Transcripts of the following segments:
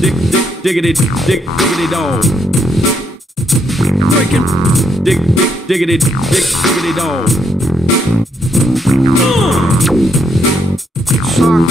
Dig, dig, diggity, dig, diggity dog. Breaking. Dig, dig, diggity, dig, diggity dog. Uh. One,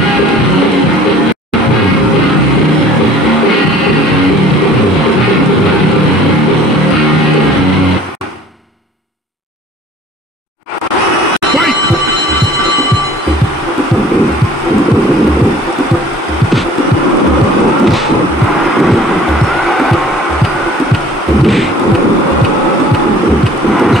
three, four,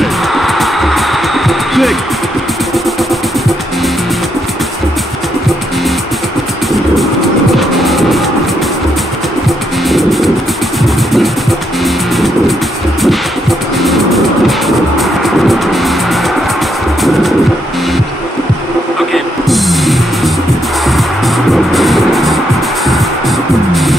five,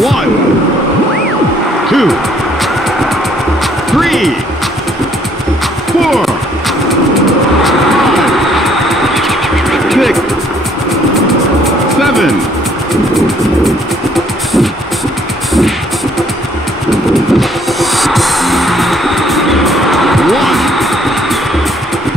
One, two, three.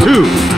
Two,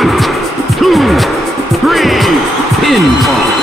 One, two, three, Pinfall.